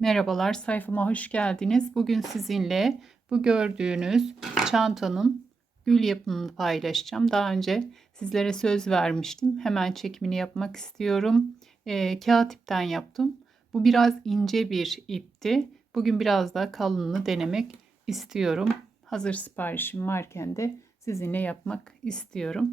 Merhabalar sayfama hoş geldiniz. Bugün sizinle bu gördüğünüz çantanın gül yapımını paylaşacağım. Daha önce sizlere söz vermiştim. Hemen çekimini yapmak istiyorum. E, kağıt ipten yaptım. Bu biraz ince bir ipti. Bugün biraz daha kalınını denemek istiyorum. Hazır siparişim varken de sizinle yapmak istiyorum.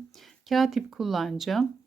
Kağıt ip kullanacağım.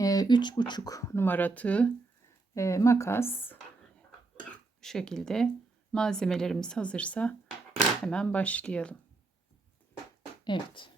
E, 3,5 numara tığ, e, makas, şekilde malzemelerimiz hazırsa hemen başlayalım. Evet.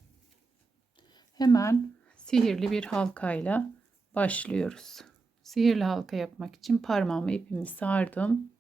Hemen sihirli bir halkayla başlıyoruz. Sihirli halka yapmak için parmağımı ipimi sardım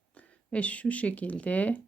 ve şu şekilde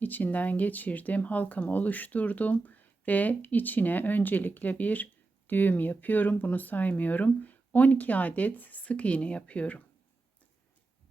içinden geçirdim. Halkamı oluşturdum ve içine öncelikle bir düğüm yapıyorum. Bunu saymıyorum. 12 adet sık iğne yapıyorum.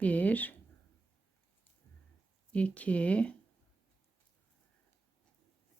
1 2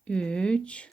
3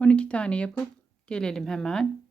12 tane yapıp gelelim hemen.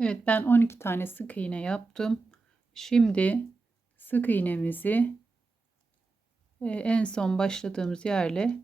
Evet ben 12 tane sık iğne yaptım. Şimdi sık iğnemizi e, en son başladığımız yerle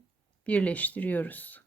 birleştiriyoruz.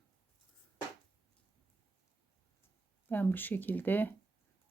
Ben bu şekilde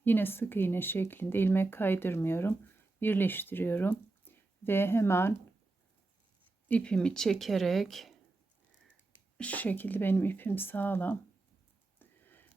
yine sık iğne şeklinde ilmek kaydırmıyorum. Birleştiriyorum ve hemen ipimi çekerek şu şekilde benim ipim sağlam.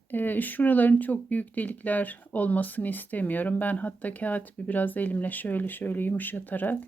Ee, şuraların çok büyük delikler olmasını istemiyorum. Ben hatta kağıt ipi biraz elimle şöyle şöyle yumuşatarak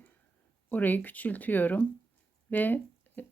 orayı küçültüyorum ve e,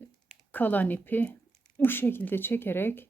kalan ipi bu şekilde çekerek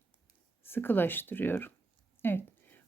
sıkılaştırıyorum. Evet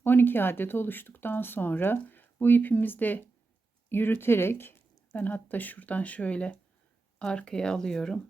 12 adet oluştuktan sonra bu ipimizde yürüterek ben hatta şuradan şöyle arkaya alıyorum.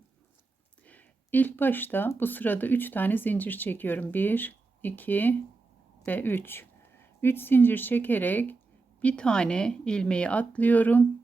İlk başta bu sırada 3 tane zincir çekiyorum. 1, 2 ve 3. 3 zincir çekerek bir tane ilmeği atlıyorum.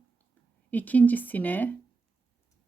İkincisine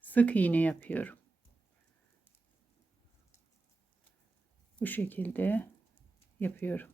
sık iğne yapıyorum. Bu şekilde yapıyorum.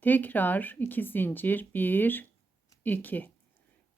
Tekrar 2 zincir 1 2.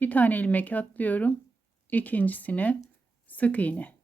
Bir tane ilmek atlıyorum. İkincisine sık iğne.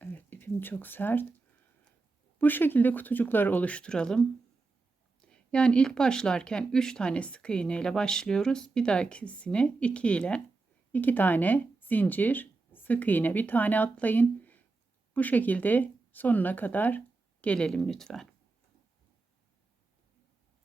Evet ipim çok sert. Bu şekilde kutucuklar oluşturalım. Yani ilk başlarken 3 tane sık iğne ile başlıyoruz. Bir dahakisini 2 ile 2 tane zincir sık iğne bir tane atlayın. Bu şekilde sonuna kadar gelelim lütfen.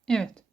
Evet.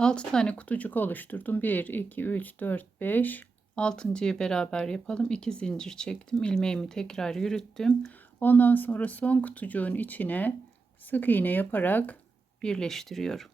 6 tane kutucuk oluşturdum. 1, 2, 3, 4, 5. 6.yı beraber yapalım. 2 zincir çektim. ilmeğimi tekrar yürüttüm. Ondan sonra son kutucuğun içine sık iğne yaparak birleştiriyorum.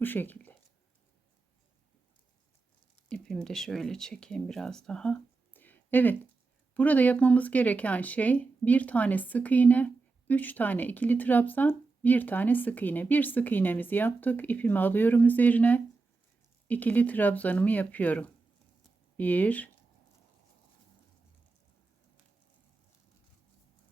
Bu şekilde. İpimi de şöyle çekeyim biraz daha. Evet. Burada yapmamız gereken şey bir tane sık iğne, 3 tane ikili trabzan, bir tane sık iğne. Bir sık iğnemizi yaptık. İpimi alıyorum üzerine. İkili trabzanımı yapıyorum. Bir,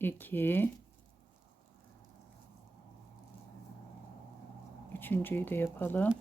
iki, üçüncüyü de yapalım.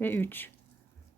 Ve üç.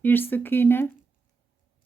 Bir sık iğne,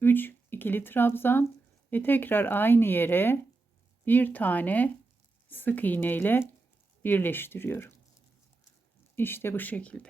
üç ikili trabzan ve tekrar aynı yere bir tane sık iğne ile birleştiriyorum. İşte bu şekilde.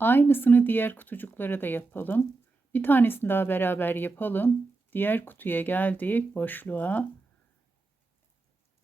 Aynısını diğer kutucuklara da yapalım. Bir tanesini daha beraber yapalım. Diğer kutuya geldik boşluğa.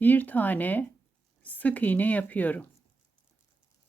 Bir tane sık iğne yapıyorum.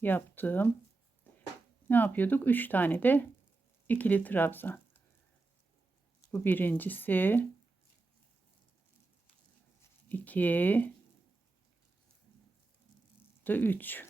Yaptım. Ne yapıyorduk? Üç tane de ikili trabzan. Bu birincisi. 2 da 3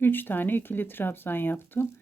3 tane ikili trabzan yaptım.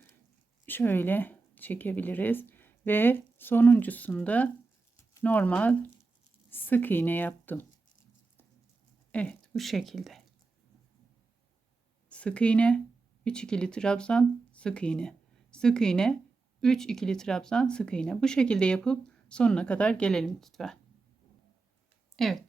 Şöyle çekebiliriz ve sonuncusunda normal sık iğne yaptım. Evet bu şekilde. Sık iğne, 3 ikili trabzan, sık iğne. Sık iğne, 3 ikili trabzan, sık iğne. Bu şekilde yapıp Sonuna kadar gelelim lütfen. Evet.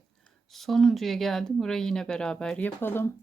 Sonuncuya geldim. Burayı yine beraber yapalım.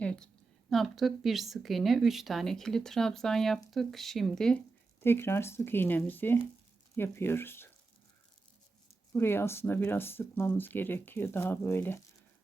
Evet. Ne yaptık? Bir sık iğne, 3 tane ikili trabzan yaptık. Şimdi tekrar sık iğnemizi yapıyoruz. Burayı aslında biraz sıkmamız gerekiyor. Daha böyle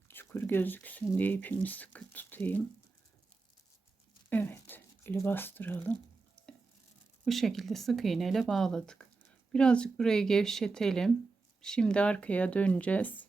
çukur gözüksün diye ipimi sıkı tutayım. Evet. Böyle bastıralım. Bu şekilde sık iğne ile bağladık. Birazcık burayı gevşetelim. Şimdi arkaya döneceğiz.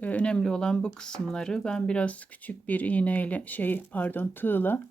Ee, önemli olan bu kısımları ben biraz küçük bir iğneyle şey pardon tığla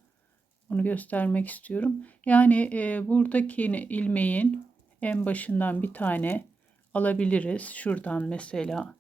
onu göstermek istiyorum. Yani e, buradaki ilmeğin en başından bir tane alabiliriz. Şuradan mesela.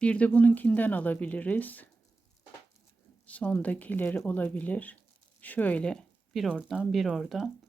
Bir de bununkinden alabiliriz. Sondakileri olabilir. Şöyle bir oradan bir oradan.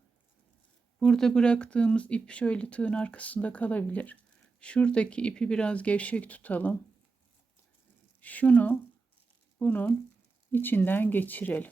Burada bıraktığımız ip şöyle tığın arkasında kalabilir. Şuradaki ipi biraz gevşek tutalım. Şunu bunun içinden geçirelim.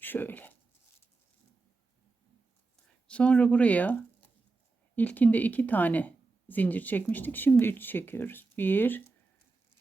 Şöyle. Sonra buraya ilkinde iki tane zincir çekmiştik. Şimdi üç çekiyoruz. Bir,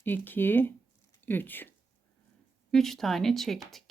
iki, üç. Üç tane çektik.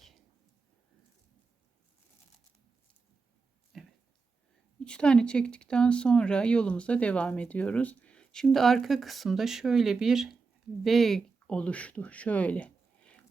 3 tane çektikten sonra yolumuza devam ediyoruz. Şimdi arka kısımda şöyle bir V oluştu. Şöyle.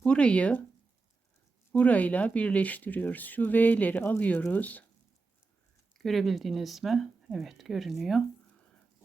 Burayı burayla birleştiriyoruz. Şu V'leri alıyoruz. Görebildiniz mi? Evet görünüyor.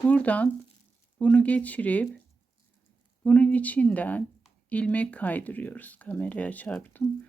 Buradan bunu geçirip bunun içinden ilmek kaydırıyoruz. Kameraya çarptım.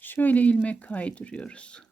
Şöyle ilmek kaydırıyoruz.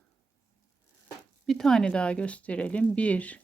Bir tane daha gösterelim. 1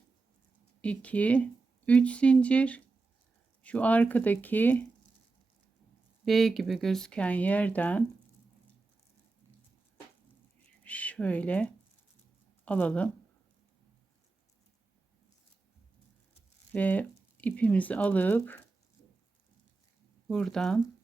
2 3 zincir. Şu arkadaki V gibi gözüken yerden şöyle alalım. Ve ipimizi alıp buradan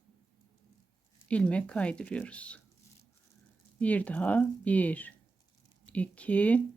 ilmek kaydırıyoruz. Bir daha 1 2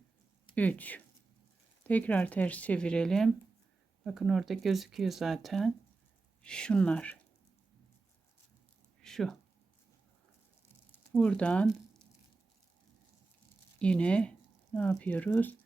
3 tekrar ters çevirelim. Bakın orada gözüküyor zaten. Şunlar şu. Buradan yine ne yapıyoruz?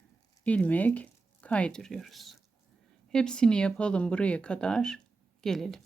ilmek kaydırıyoruz. Hepsini yapalım buraya kadar gelelim.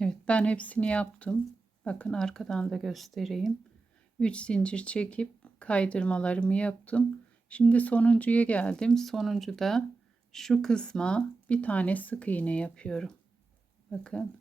Evet ben hepsini yaptım. Bakın arkadan da göstereyim. 3 zincir çekip kaydırmalarımı yaptım. Şimdi sonuncuya geldim. Sonuncuda şu kısma bir tane sık iğne yapıyorum. Bakın.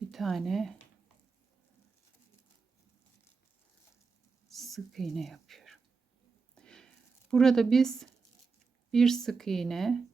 Bir tane sık iğne yapıyorum. Burada biz bir sık iğne,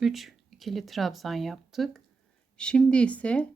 3 ikili trabzan yaptık. Şimdi ise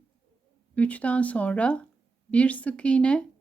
3'ten sonra bir sık iğne,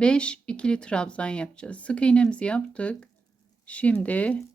5 ikili trabzan yapacağız. Sık iğnemizi yaptık. Şimdi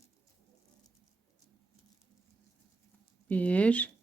1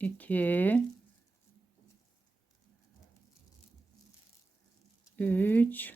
2 3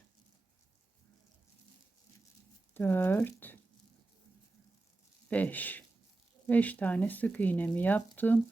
4 5 5 tane sık iğnemi yaptım.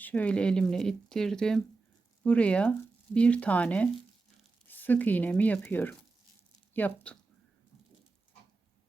Şöyle elimle ittirdim. Buraya bir tane sık iğnemi yapıyorum. Yaptım.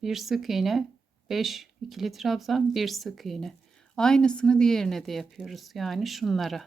Bir sık iğne, 5 ikili trabzan, bir sık iğne. Aynısını diğerine de yapıyoruz. Yani şunlara.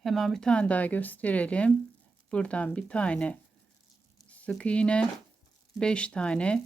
Hemen bir tane daha gösterelim. Buradan bir tane sık iğne, 5 tane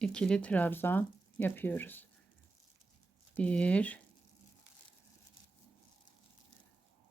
ikili trabzan yapıyoruz. 1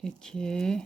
2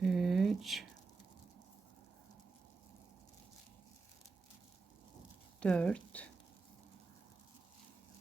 3 4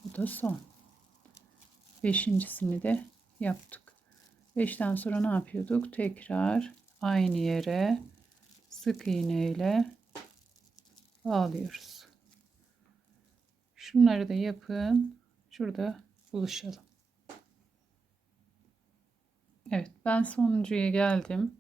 bu da son. Beşincisini de yaptık. 5'ten sonra ne yapıyorduk? Tekrar aynı yere sık iğne ile bağlıyoruz şunları da yapın şurada buluşalım Evet ben sonuncuya geldim.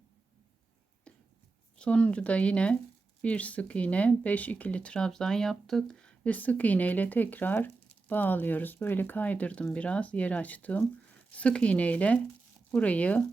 Sonuncuda yine bir sık iğne 5 ikili trabzan yaptık ve sık iğne ile tekrar bağlıyoruz. Böyle kaydırdım biraz yer açtım. Sık iğne ile burayı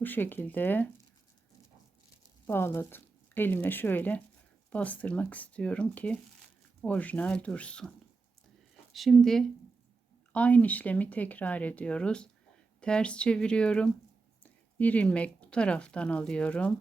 bu şekilde bağladım. Elimle şöyle bastırmak istiyorum ki orijinal dursun. Şimdi aynı işlemi tekrar ediyoruz. Ters çeviriyorum. Bir ilmek bu taraftan alıyorum.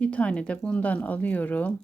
Bir tane de bundan alıyorum.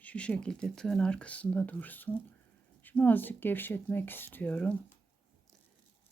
Şu şekilde tığın arkasında dursun. Şunu azıcık gevşetmek istiyorum.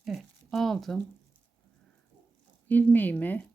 Evet aldım. ilmeğimi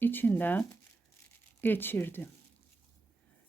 içinden geçirdim.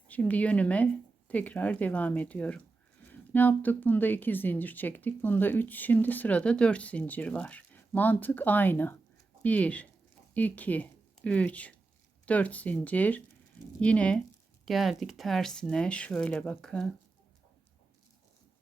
Şimdi yönüme tekrar devam ediyorum. Ne yaptık? Bunda 2 zincir çektik. Bunda 3. Şimdi sırada 4 zincir var. Mantık aynı. 1 2 3 4 zincir. Yine geldik tersine. Şöyle bakın.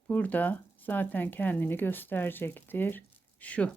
Burada zaten kendini gösterecektir. Şu.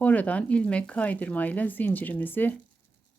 Oradan ilmek kaydırmayla zincirimizi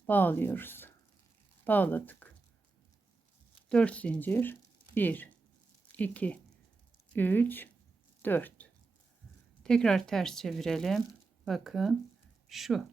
bağlıyoruz. Bağladık. 4 zincir. 1 2 3 4 tekrar ters çevirelim. Bakın şu.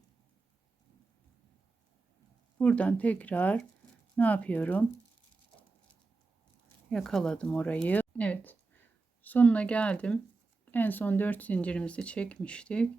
Buradan tekrar ne yapıyorum? Yakaladım orayı. Evet sonuna geldim. En son 4 zincirimizi çekmiştik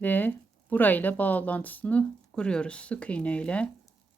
ve burayla bağlantısını kuruyoruz. Sık iğne ile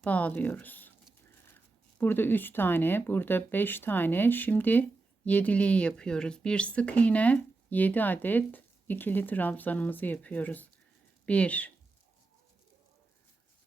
bağlıyoruz. Burada 3 tane burada 5 tane. Şimdi yediliği yapıyoruz. Bir sık iğne 7 adet ikili trabzanımızı yapıyoruz. 1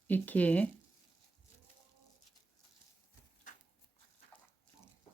2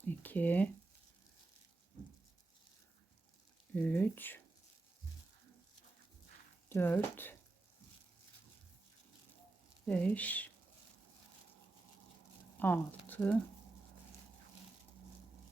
2 3 4 5 6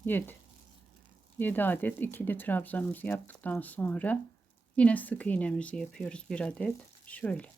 7 7 adet ikili trabzanımızı yaptıktan sonra yine sık iğnemizi yapıyoruz bir adet. Şöyle.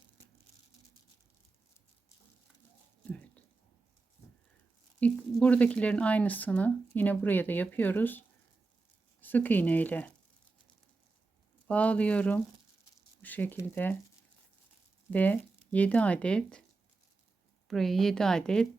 Evet. Buradakilerin aynısını yine buraya da yapıyoruz. Sık iğne ile bağlıyorum. Bu şekilde. Ve 7 adet buraya 7 adet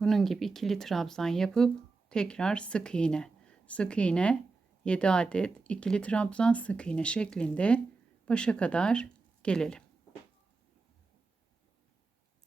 bunun gibi ikili trabzan yapıp tekrar sık iğne. Sık iğne 7 adet ikili trabzan sık iğne şeklinde başa kadar gelelim.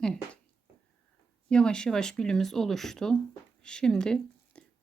Evet. Yavaş yavaş gülümüz oluştu. Şimdi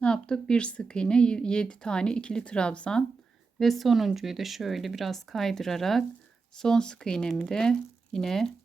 ne yaptık? Bir sık iğne 7 tane ikili trabzan ve sonuncuyu da şöyle biraz kaydırarak son sık iğnemi de yine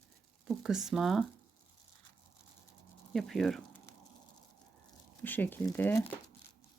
bu kısma yapıyorum. Bu şekilde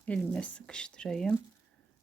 elimle sıkıştırayım.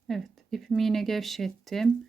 Evet ipimi yine gevşettim.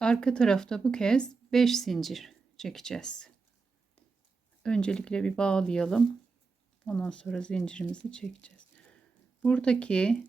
Arka tarafta bu kez 5 zincir çekeceğiz. Öncelikle bir bağlayalım. Ondan sonra zincirimizi çekeceğiz. Buradaki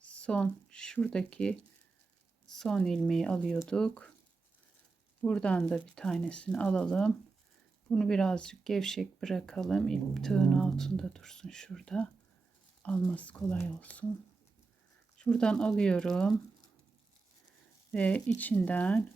son şuradaki son ilmeği alıyorduk. Buradan da bir tanesini alalım. Bunu birazcık gevşek bırakalım. İp tığın altında dursun şurada alması kolay olsun. Şuradan alıyorum ve içinden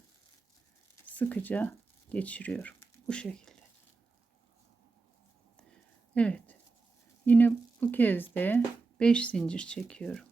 sıkıca geçiriyorum. Bu şekilde. Evet. Yine bu kez de 5 zincir çekiyorum.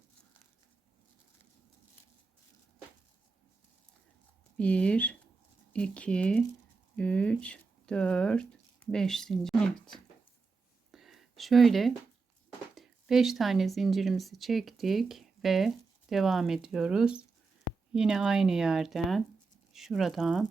1 2 3 4 5 zincir. Evet. Şöyle 5 tane zincirimizi çektik ve devam ediyoruz. Yine aynı yerden şuradan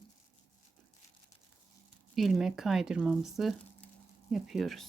ilmek kaydırmamızı yapıyoruz.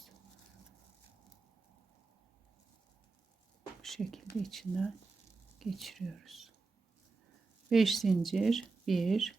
Bu şekilde içinden geçiriyoruz. 5 zincir 1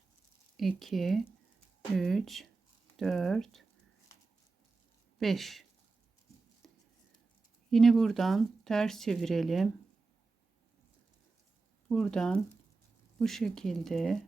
2 3 4 5 Yine buradan ters çevirelim. Buradan bu şekilde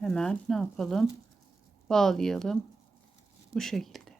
hemen ne yapalım? Bağlayalım. Bu şekilde.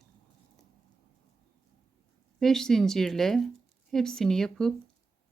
5 zincirle hepsini yapıp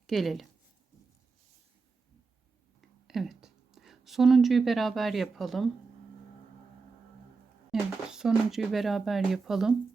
gelelim. Evet. Sonuncuyu beraber yapalım. Evet, sonuncuyu beraber yapalım.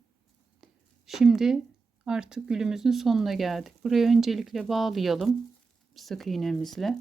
Şimdi artık gülümüzün sonuna geldik. Buraya öncelikle bağlayalım sık iğnemizle.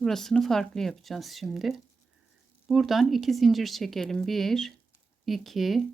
Burasını farklı yapacağız şimdi. Buradan iki zincir çekelim. 1 2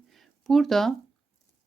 Burada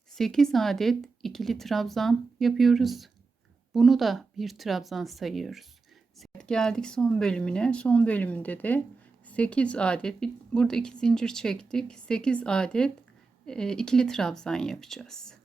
8 adet ikili trabzan yapıyoruz. Bunu da bir trabzan sayıyoruz. Geldik son bölümüne. Son bölümünde de 8 adet burada iki zincir çektik. 8 adet e, ikili trabzan yapacağız.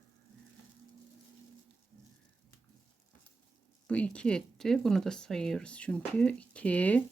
Bu 2 etti. Bunu da sayıyoruz çünkü 2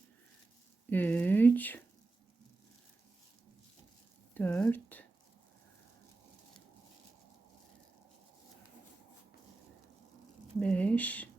3 4 5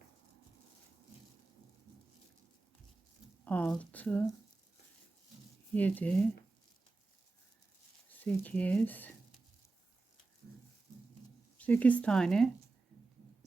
6 7 8 8 tane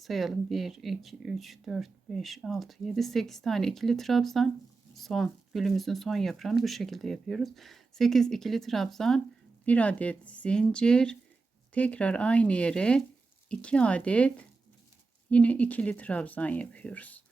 sayalım 1 2 3 4 5 6 7 8 tane ikili trabzan son gülümüzün son yaprağını bu şekilde yapıyoruz 8 ikili trabzan 1 adet zincir tekrar aynı yere 2 adet yine ikili trabzan yapıyoruz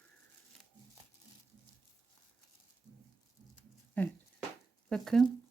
Bakın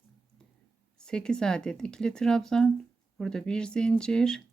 8 adet ikili trabzan. Burada bir zincir.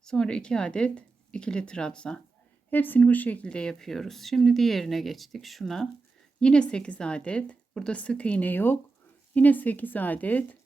Sonra 2 adet ikili trabzan. Hepsini bu şekilde yapıyoruz. Şimdi diğerine geçtik. Şuna. Yine 8 adet. Burada sık iğne yok. Yine 8 adet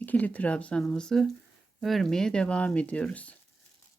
ikili trabzanımızı örmeye devam ediyoruz.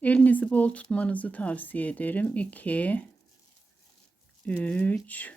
Elinizi bol tutmanızı tavsiye ederim. 2 3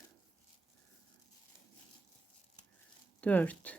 4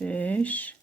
5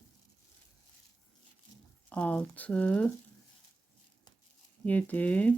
6 7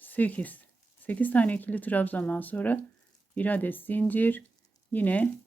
8 8 tane ikili trabzandan sonra bir adet zincir. Yine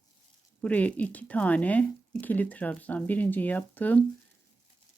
buraya iki tane ikili trabzan. Birinci yaptım.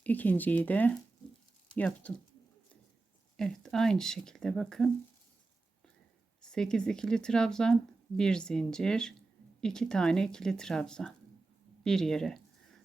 İkinciyi de yaptım. Evet aynı şekilde bakın. 8 ikili trabzan bir zincir 2 tane ikili trabzan. Bir yere.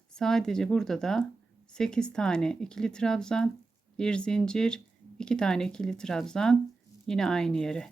Sadece burada da 8 tane ikili trabzan, bir zincir, 2 tane ikili trabzan yine aynı yere.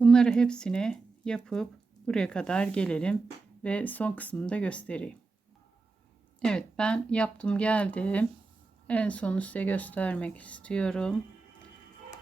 Bunları hepsini yapıp buraya kadar gelelim ve son kısmını da göstereyim. Evet ben yaptım geldim. En sonu size göstermek istiyorum.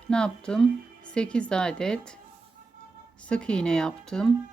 Ne yaptım? 8 adet sık iğne yaptım.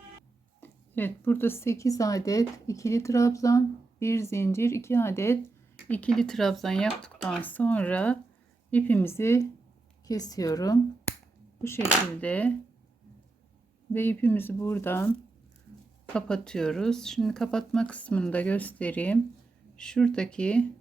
Evet burada 8 adet ikili trabzan, bir zincir, 2 adet ikili trabzan yaptıktan sonra ipimizi kesiyorum. Bu şekilde ve ipimizi buradan kapatıyoruz. Şimdi kapatma kısmını da göstereyim. Şuradaki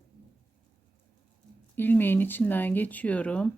ilmeğin içinden geçiyorum.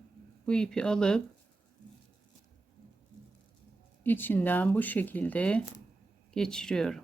Bu ipi alıp içinden bu şekilde geçiriyorum.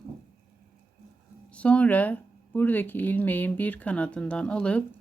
Sonra buradaki ilmeğin bir kanadından alıp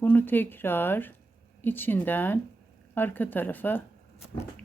bunu tekrar içinden arka tarafa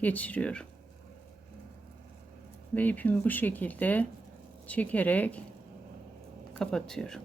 geçiriyorum. Ve ipimi bu şekilde çekerek kapatıyorum.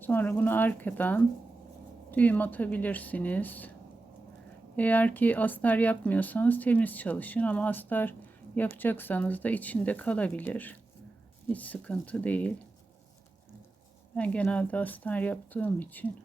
Sonra bunu arkadan düğüm atabilirsiniz. Eğer ki astar yapmıyorsanız temiz çalışın ama astar yapacaksanız da içinde kalabilir. Hiç sıkıntı değil. Ben genelde astar yaptığım için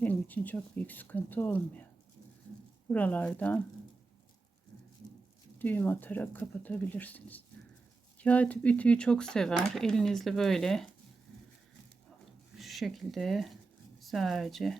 benim için çok büyük sıkıntı olmuyor. Buralardan düğüm atarak kapatabilirsiniz. Kağıt ütüyü çok sever. Elinizle böyle şu şekilde sadece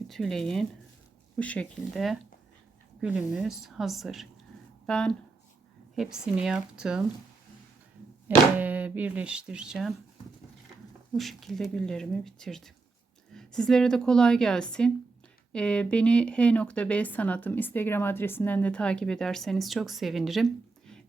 ütüleyin bu şekilde gülümüz hazır. Ben hepsini yaptım. Ee, birleştireceğim. Bu şekilde güllerimi bitirdim. Sizlere de kolay gelsin. Ee, beni h.b sanatım Instagram adresinden de takip ederseniz çok sevinirim.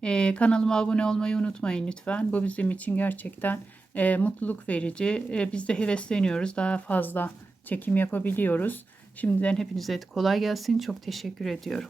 Ee, kanalıma abone olmayı unutmayın lütfen. Bu bizim için gerçekten e, mutluluk verici. E, biz de hevesleniyoruz. Daha fazla çekim yapabiliyoruz. Şimdiden hepinize kolay gelsin. Çok teşekkür ediyorum.